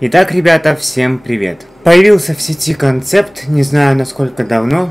Итак, ребята, всем привет. Появился в сети концепт, не знаю насколько давно.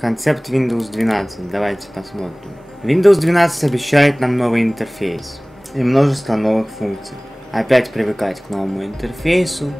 Концепт Windows 12, давайте посмотрим. Windows 12 обещает нам новый интерфейс и множество новых функций. Опять привыкать к новому интерфейсу,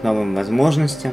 к новым возможностям.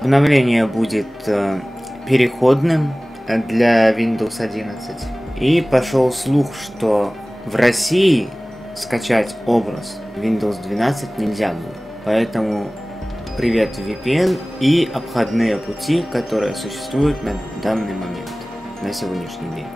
Обновление будет э, переходным для Windows 11. И пошел слух, что в России скачать образ Windows 12 нельзя будет. Поэтому привет VPN и обходные пути, которые существуют на данный момент, на сегодняшний день.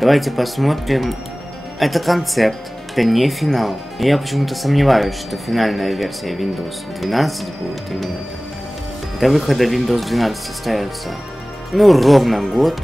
Давайте посмотрим. Это концепт, это не финал. Я почему-то сомневаюсь, что финальная версия Windows 12 будет именно так. До выхода Windows 12 остается, ну, ровно год.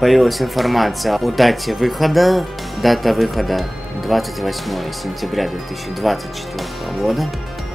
Появилась информация о дате выхода. Дата выхода 28 сентября 2024 года.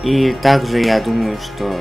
И также я думаю, что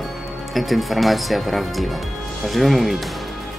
эта информация правдива. Поживем увидим.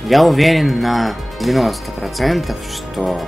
Я уверен на 90%, что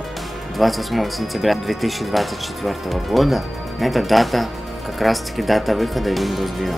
28 сентября 2024 года эта дата как раз таки дата выхода Windows 12.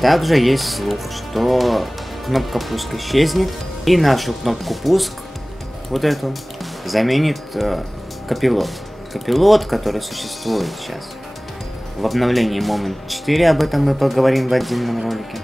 Также есть слух, что кнопка пуск исчезнет и нашу кнопку пуск, вот эту, заменит э, копилот. Копилот, который существует сейчас в обновлении Moment 4, об этом мы поговорим в отдельном ролике.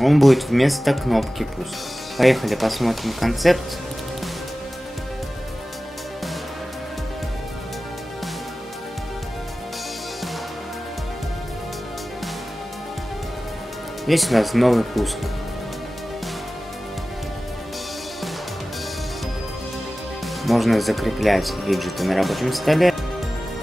Он будет вместо кнопки пуск. Поехали посмотрим концепт. Здесь у нас новый пуск. Можно закреплять виджеты на рабочем столе.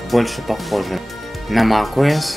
Больше похоже на macOS.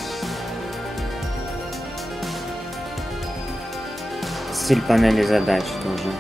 Стиль панели задач тоже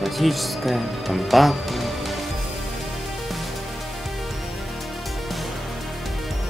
классическая, компактная.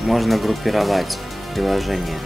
Можно группировать приложение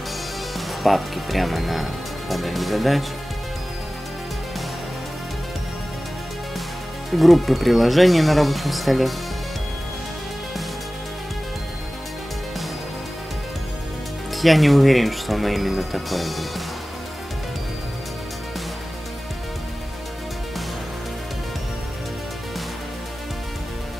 в папке прямо на панели задач. Группы приложений на рабочем столе. Я не уверен, что оно именно такое будет.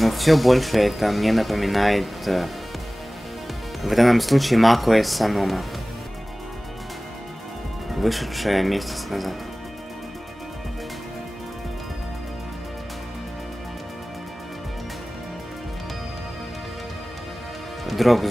Но все больше это мне напоминает э, в данном случае macOS Sonoma, вышедшая месяц назад.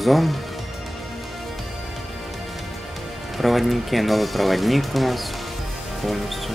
Zone проводнике. Новый проводник у нас полностью.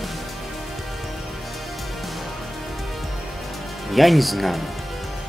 Я не знаю.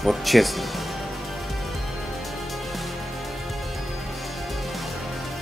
Вот честно.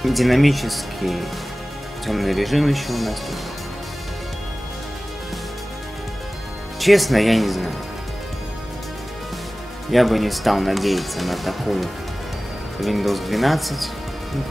Динамический темный режим еще у нас тут. Честно, я не знаю. Я бы не стал надеяться на такую Windows 12.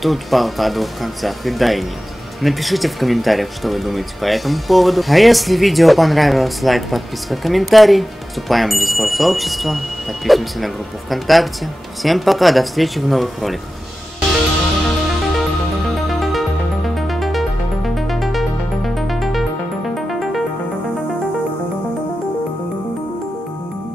Тут палка о двух концах, и да, и нет. Напишите в комментариях, что вы думаете по этому поводу. А если видео понравилось, лайк, подписка, комментарий. Вступаем в Discord сообщество, подписываемся на группу ВКонтакте. Всем пока, до встречи в новых роликах.